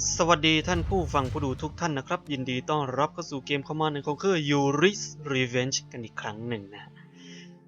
สวัสดีท่านผู้ฟังผู้ดูทุกท่านนะครับ ยินดีต้อนรับเข้าสู่เกม Command and Conquer Yuri's Revenge กันอีกครั้งหนึ่งนะ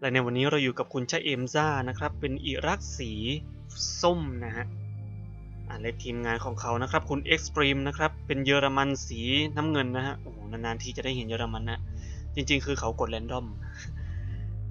และในวันนี้เราอยู่กับคุณชาเอมซ่านะครับ เป็นอิรักสีส้มนะฮะและทีมงานของเขานะครับ คุณ Extreme นะครับ เป็นเยอรมันสีน้ำเงินนะฮะโอ้นานๆทีจะได้เห็นเยอรมันนะจริงๆ คือเขากดแรนดอม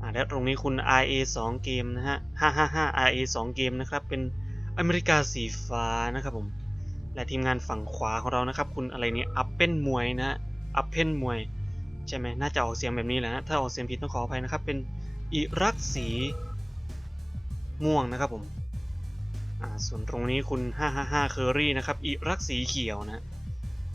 อและตรงนี้คุณ RA 2 เกมนะฮะ555 RA 2 เกมนะครับ เป็นอเมริกาสีฟ้านะครับผม และทีมงานฝั่งขวาของเรานะครับ คุณอะไรเนี่ยอัปเป็นมวยนะฮะอัปเพนมวยใช่ไหมน่าจะออกเสียงแบบนี้แหละฮะถ้าออกเสียงผิดต้องขออภัยนะครับ เป็นอิรักสีม่วงนะครับผมส่วนตรงนี้คุณ 555เคอรี่นะครับอิรักสีเขียวนะ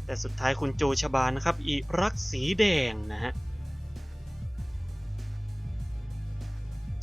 แต่สุดท้ายคุณโจชบานะครับอิรักสีแดงนะฮะ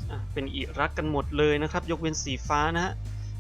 อะเป็นอิรักกันหมดเลยนะครับ ยกเว้นสีฟ้านะฮะ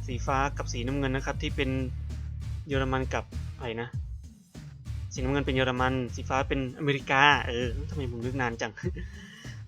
สีฟ้ากับสีน้ำเงินนะครับที่เป็น เยอรมันกับอะไรนะ สีน้ำเงินเป็นเยอรมัน สีฟ้าเป็นอเมริกา เออทำไมผมนึกนานจัง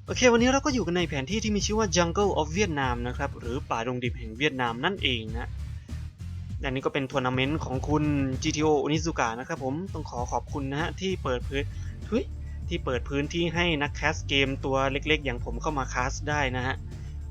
โอเค วันนี้เราก็อยู่กันในแผนที่ที่มีชื่อว่า Jungle of Vietnam นะครับ หรือป่าดงดิบแห่งเวียดนามนั่นเองนะและนี่ก็เป็นทัวร์นาเมนต์ของคุณ GTO Onizuka นะครับผมต้องขอขอบคุณนะฮะที่เปิดพื้นทุยที่เปิดพื้นที่ให้นักแคสเกมตัวเล็กๆ อย่างผมเข้ามาแคสได้นะฮะ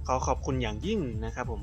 ขอขอบคุณอย่างยิ่งนะครับผม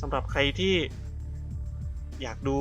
สำหรับใครที่ อยากดู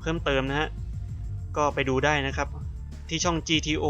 เพิ่มเติมนะฮะ ก็ไปดูได้นะครับ ที่ช่อง GTO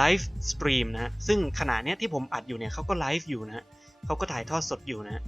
Live Stream นะฮะ ซึ่งขณะเนี้ยที่ผมอัดอยู่เนี่ยเขาก็ไลฟ์อยู่นะฮะเขาก็ถ่ายทอดสดอยู่นะฮะ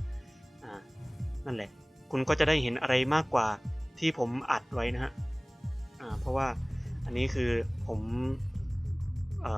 นั่นแหละ คุณก็จะได้เห็นอะไรมากกว่าที่ผมอัดไว้นะฮะเพราะว่าอันนี้คือผมเอ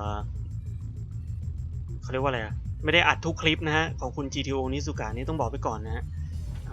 เขาเรียกว่าอะไรอะไม่ได้อัดทุกคลิปนะฮะ ของคุณ GTO นิสุกะนี่ต้องบอกไปก่อนนะฮะ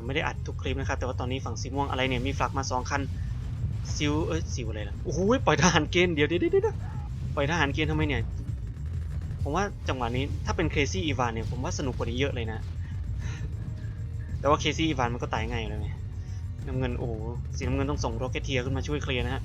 ไม่ได้อัดทุกคลิปนะครับ แต่ว่าตอนนี้ฝั่งสีม่วงอะไรเนี่ยมีฟลักมาสองคันซิวเอ้ยซิวอะไรล่ะโอ้โหปล่อยทหารเกณฑ์เดี๋ยวเดี๋ยวเดี๋ยวปล่อยทหารเกณฑ์ทำไมเนี่ยผมว่าจังหวะนี้ถ้าเป็นเคซี่อีวานเนี่ยผมว่าสนุกกว่านี้เยอะเลยนะ แต่ว่าเคซี่อีวานมันก็ตายง่ายอยู่แล้วไงน้ำเงินโอ้สีน้ำเงินต้องส่งโรเกตเทียขึ้นมาช่วยเคลียร์นะฮะ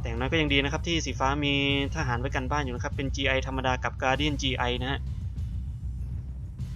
แต่อย่างน้อยก็ยังดีนะครับที่สีฟ้ามีทหารไว้กันบ้านอยู่นะครับ เป็น GI ธรรมดากับ Guardian GI นะฮะ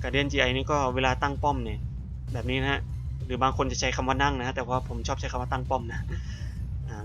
Guardian GI นี่ก็เวลาตั้งป้อมเนี่ยแบบนี้นะฮะ หรือบางคนจะใช้คำว่านั่งนะแต่ว่าผมชอบใช้คำว่าตั้งป้อมนะ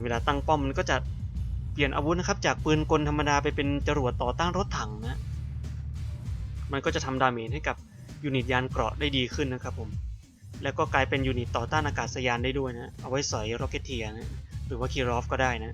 เวลาตั้งป้อมมันก็จะเปลี่ยนอาวุธนะครับ จากปืนกลธรรมดาไปเป็นจรวดต่อต้านรถถังนะ มันก็จะทำดาเมจให้กับยูนิตยานเกราะได้ดีขึ้นนะครับผม แล้วก็กลายเป็นยูนิตต่อต้านอากาศยานได้ด้วยนะ เอาไว้สอยร็อกเก็ตเทียนะ หรือว่าคีรอฟก็ได้นะ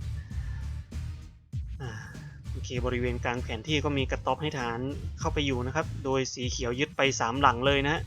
โอเคบริเวณกลางแผนที่ก็มีกระต๊อบให้ฐานเข้าไปอยู่นะครับ โดยสีเขียวยึดไปสามหลังเลยนะ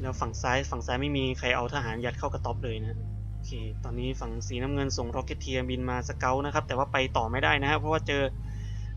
แล้วฝั่งซ้ายฝั่งซ้ายไม่มีใครเอาทหารยัดเข้ากระต๊อบเลยนะโอเคตอนนี้ฝั่งสีน้ำเงินส่งร็อกเก็ตเทียบินมาสเกลนะครับ แต่ว่าไปต่อไม่ได้นะครับเพราะว่าเจอ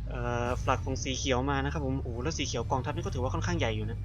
เอ่อฟลักของสีเขียวมานะครับผมโอ้แล้วสีเขียวกองทัพนี่ก็ถือว่าค่อนข้างใหญ่อยู่นะ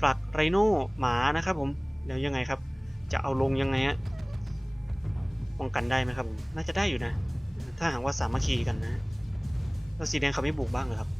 ฟลักไรโน่หมานะครับผมแล้วยังไงครับ จะเอาลงยังไงฮะป้องกันได้ไหมครับผมน่าจะได้อยู่นะ ถ้าหากว่าสามัคคีกันนะแล้วสีแดงเขาไม่บุกบ้างเหรอครับ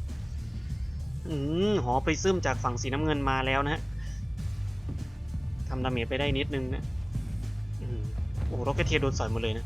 อืมหอไปซึมจากฝั่งสีน้ำเงินมาแล้วนะฮะ ทำดาเมจไปได้นิดนึงนะอโอ้โรกเกตเทียโดนสอยหมดเลยนะ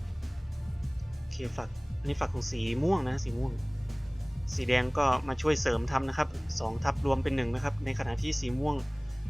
โอเคฝักอันนี้ฝักของสีม่วงนะสีม่วง สีแดงก็มาช่วยเสริมทัพนะครับสองทัพรวมเป็นหนึ่งนะครับ ในขณะที่สีม่วง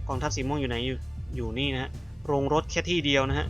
กองทัพสีม่วงอยู่ไหนอยู่อยู่นี่นะฮะโรงรถแค่ที่เดียวนะฮะ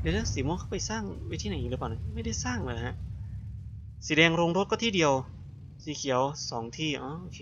เดี๋ยวนะสีม่วงเขาไปสร้างไว้ที่ไหนหรือเปล่านะไม่ได้สร้างเลยฮะสีแดงโรงรถก็ที่เดียว สีเขียวสองที่อ๋อโอเค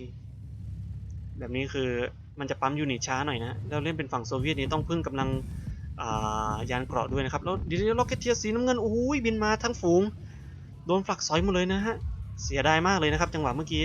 แบบนี้คือ มันจะปั๊มยูนิตช้าหน่อยนะแล้วเล่นเป็นฝั่งโซเวียตนี่ต้องพึ่งกำลังยานเกราะด้วยนะครับ แล้วเดี๋ยวล็อกเก็ตเทียสีน้ำเงินโอ้ยบินมาทั้งฝูง โดนฟลักสอยหมดเลยนะฮะ เสียดายมากเลยนะครับ จังหวะเมื่อกี้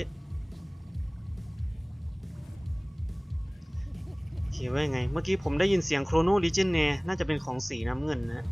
โอเคว่ายังไง เมื่อกี้ผมได้ยินเสียงโครโนลิเจนเน่น่าจะเป็นของสีน้ำเงินนะ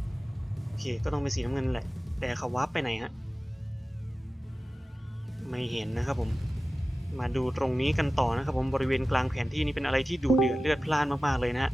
โอเค ก็ต้องเป็นสีน้ำเงินแหละ แต่เขาวาร์ปไปไหนฮะ ไม่เห็นนะครับผม มาดูตรงนี้กันต่อนะครับผมบริเวณกลางแผนที่นี่เป็นอะไรที่ดูเดือดเลือดพล่านมากๆเลยนะฮะ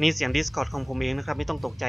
นี่เสียง Discord ของผมเองนะครับไม่ต้องตกใจ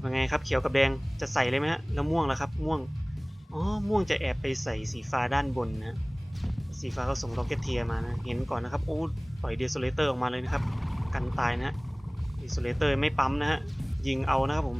เป็นไงครับเขียวกับแดงจะใส่เลยไหมฮะแล้วม่วงล่ะครับม่วงอ๋อม่วงจะแอบไปใส่สีฟ้าด้านบนนะฮะสีฟ้าก็ส่งร็อกเก็ตเทียมานะเห็นก่อนนะครับโอ้ปล่อยเดโซเลเตอร์ออกมาเลยนะครับกันตายนะฮะเดโซเลเตอร์ไม่ปั๊มนะฮะยิงเอานะครับผม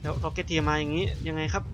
แล้วร็อกเก็ตเทียมาอย่างนี้ยังไงครับ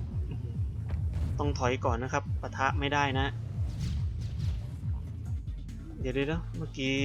ต้องถอยก่อนนะครับปะทะไม่ได้นะ เดี๋ยวเดี๋ยวเมื่อกี้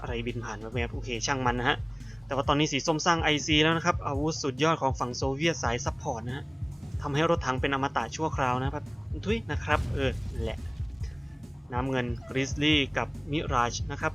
อะไรบินผ่านมาแวบโอเคช่างมันนะฮะ แต่ว่าตอนนี้สีส้มสร้าง IC แล้วนะครับ อาวุธสุดยอดของฝั่งโซเวียตสายซัพพอร์ตนะฮะทำให้รถถังเป็นอมตะชั่วคราวนะครับทุยนะครับ เออนั่แหละ น้ำเงินกริซลี่กับมิราชนะครับ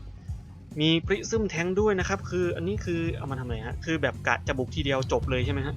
มีปริซึมแทงด้วยนะครับ คืออันนี้คือเอามาทำอะไรฮะ คือแบบกะจะบุกทีเดียวจบเลยใช่ไหมฮะ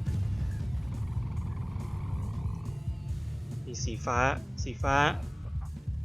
มีสีฟ้า สีฟ้า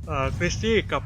เอ่อกริซลี่กับ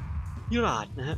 มิราชนะฮะ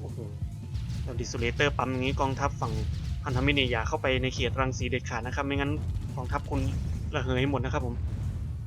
โอ้โหแล้วดิสเลเตอร์ปั๊มอย่างนี้กองทัพฝั่งพันธมิตรเนี่ยอย่าเข้าไปในเขตรังสีเด็ดขาดนะครับ ไม่งั้นกองทัพคุณระเหยหมดนะครับผม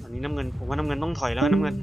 ตอนนี้น้ำเงิน ผมว่าน้ำเงินต้องถอยแล้วน้ำเงิน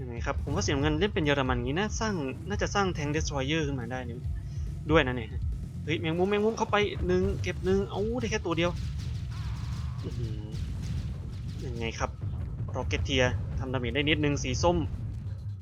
ยังไงครับผมว่าเสียงเงินเล่นเป็นเยอรมันอย่างนี้น่าสร้างน่าจะสร้างแทงเดสทรอยเออร์ขึ้นมาได้นี่ด้วยนะเนี่ยเฮ้ยแมงมุมแมงมุมเข้าไปหนึ่งเก็บหนึ่งเอาได้แค่ตัวเดียวอื้อหือ ยังไงครับโรเกตเทียทำดาเมจได้นิดนึงสีส้ม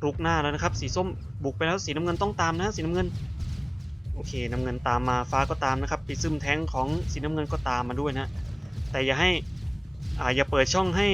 รุกหน้าแล้วนะครับ สีส้มบุกไปแล้วสีน้ำเงินต้องตามนะสีน้ำเงินโอเคน้ำเงินตามมาฟ้าก็ตามนะครับปีซึมแท้งของสีน้ำเงินก็ตามมาด้วยนะ แต่อย่าให้อ่าอย่าเปิดช่องให้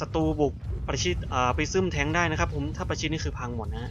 ศัตรูบุกประชิดอ่าไปซึมแท้งได้นะครับ ผมถ้าประชิดนี่คือพังหมดนะฮะ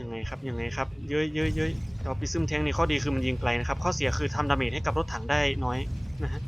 ยังไงครับยังไงครับ เยอะเยอะเยอะแต่ว่าปีซึมแทงนี่ข้อดีคือมันยิงไกลนะครับ ข้อเสียคือทำดาเมจให้กับรถถังได้น้อยนะฮะ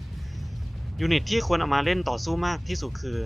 ยูนิตที่ควรเอามาเล่นต่อสู้มากที่สุดคือ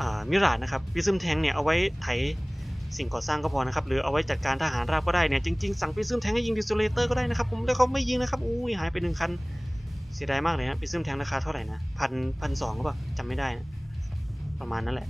อ่ามิราดนะครับพิซึมแทงเนี่ยเอาไว้ไถสิ่งก่อสร้างก็พอนะครับ หรือเอาไว้จัดการทหารราบก็ได้เนี่ยจริงๆสั่งพิซึมแทงให้ยิงดิสเลเตอร์ก็ได้นะครับผมแล้วเขาไม่ยิงนะครับอุ้ยหายไปหนึ่งคันเสียดายมากเลยนะพิซึมแทงราคาเท่าไหร่นะพันพันสองก็ปล่าจำไม่ได้นะประมาณนั้นแหละ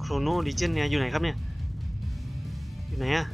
โครโนดิเจนเนี่ยอยู่ไหนครับเนี่ย อยู่ไหนอะ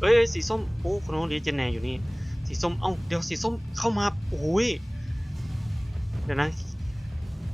เอ้ยสีส้มโอ้ครโนดิเจนเนี่ยอยู่นี่สีส้มเอ้าเดี๋ยวสีส้มเข้ามาโอ้ยเดี๋ยวนะ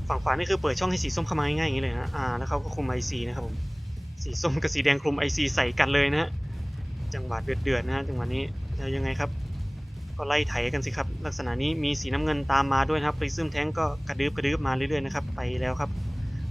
ฝั่งขวานี่คือเปิดช่องให้สีส้มเข้ามาง่ายๆอย่างนี้เลยนะอ่าแล้วเขาก็คุม IC นะครับผมสีส้มกับสีแดงคลุม IC ใส่กันเลยนะฮะจังหวะเดือดๆนะฮะจังหวะนี้แล้วยังไงครับ ก็ไล่ไถกันสิครับ ลักษณะนี้มีสีน้ำเงินตามมาด้วยนะครับปริซึมแท้งก็กระดืบกระดืบมาเรื่อยๆนะครับไปแล้วครับ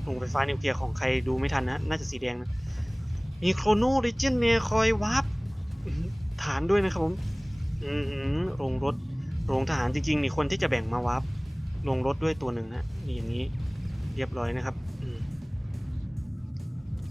โรงไฟฟ้านิวเคลียร์ของใครดูไม่ทันนะน่าจะสีแดงนะ มีโครโนริจินเนียคอยวาร์ปอื้อหือฐานด้วยนะครับผมอือหือโรงรถ โรงทหารจริงๆนี่คนที่จะแบ่งมาวาร์ปลงรถด้วยตัวหนึ่งนะนี่อย่างนี้เรียบร้อยนะครับ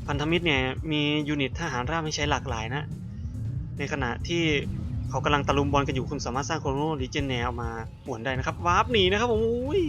พันธมิตรเนี่ยมียูนิตทหารราบให้ใช้หลากหลายนะ ในขณะที่เขากำลังตะลุมบอลกันอยู่คุณสามารถสร้างโครโนดิเจนแนวมาหวนได้นะครับวาร์ปหนีนะครับผมอุ้ย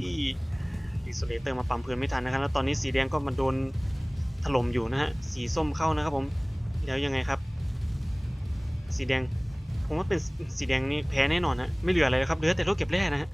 ดิสเลเตอร์มาปั๊มเพื่อนไม่ทันนะครับแล้วตอนนี้สีแดงก็มาโดน ถล่มอยู่นะฮะ สีส้มเข้านะครับผม แล้วยังไงครับ สีแดง ผมว่าเป็นสีแดงนี่แพ้แน่นอนนะไม่เหลืออะไรแล้วครับ เหลือแต่รถเก็บแร่นะฮะ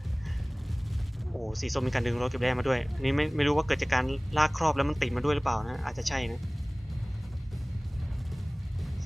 โอ้ สีส้มมีการดึงรถเก็บแร่มาด้วย อันนี้ไม่ไม่รู้ว่าเกิดจากการลากครอบแล้วมันติดมาด้วยหรือเปล่านะ อาจจะใช่นะ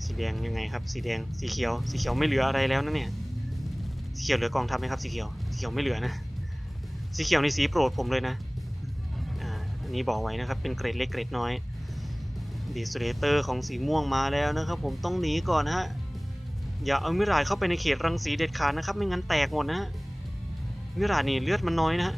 สีแดงยังไงครับ สีแดง สีเขียว สีเขียวไม่เหลืออะไรแล้วนะเนี่ย สีเขียวเหลือกองทัพไหมครับ สีเขียว สีเขียวไม่เหลือนะ สีเขียวในสีโปรดผมเลยนะ อ่า อันนี้บอกไว้นะครับ เป็นเกรดเล็กเกรดน้อย ดีสเลเตอร์ของสีม่วงมาแล้วนะครับ ผมต้องหนีก่อนฮะ อย่าเอามิราดเข้าไปในเขตรังสีเด็ดขาดนะครับ ไม่งั้นแตกหมดนะฮะมิราดนี่เลือดมันน้อยนะฮะ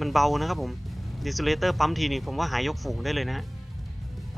มันเบานะครับผมดิสเลเตอร์ปั๊มทีนี่ผมว่าหายยกฝูงได้เลยนะฮะ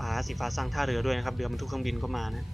อ่าสีฟ้าสร้างท่าเรือด้วยนะครับเรือบรรทุกเครื่องบินก็มานะ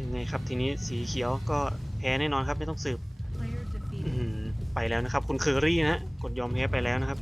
ยังไงครับทีนี้สีเขียวก็แพ้แน่นอนครับไม่ต้องสืบไปแล้วนะครับ คุณเคอรี่นะฮะกดยอมแพ้ไปแล้วนะครับ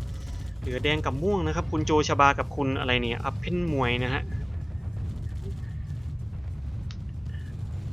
เหลือแดงกับม่วงนะครับ คุณโจชบากับคุณอะไรเนี่ยอัพเพนมวยนะฮะ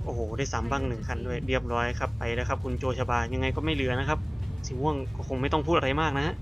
โอ้โห ได้สามบ้างหนึ่งคันด้วย เรียบร้อยครับไปแล้วครับ คุณโจชบายังไงก็ไม่เหลือนะครับ สีม่วงก็คงไม่ต้องพูดอะไรมากนะฮะ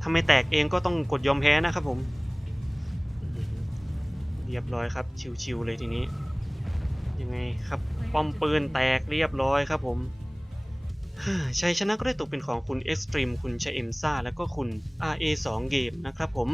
ถ้าไม่แตกเองก็ต้องกดยอมแพ้นะครับผมอืมเรียบร้อยครับ ชิวๆเลยทีนี้ ยังไงครับ ป้อมปืนแตกเรียบร้อยครับผม ชัยชนะก็ได้ตกเป็นของคุณ Extreme คุณชเอมซ่า และก็คุณ RA2 เกมนะครับผม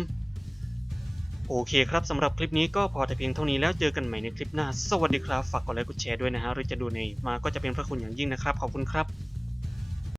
โอเคครับสำหรับคลิปนี้ก็พอแต่เพียงเท่านี้แล้วเจอกันใหม่ในคลิปหน้า สวัสดีครับ ฝากกดไลค์กดแชร์ด้วยนะฮะหรือจะดูในมาก็จะเป็นพระคุณอย่างยิ่งนะครับ ขอบคุณครับ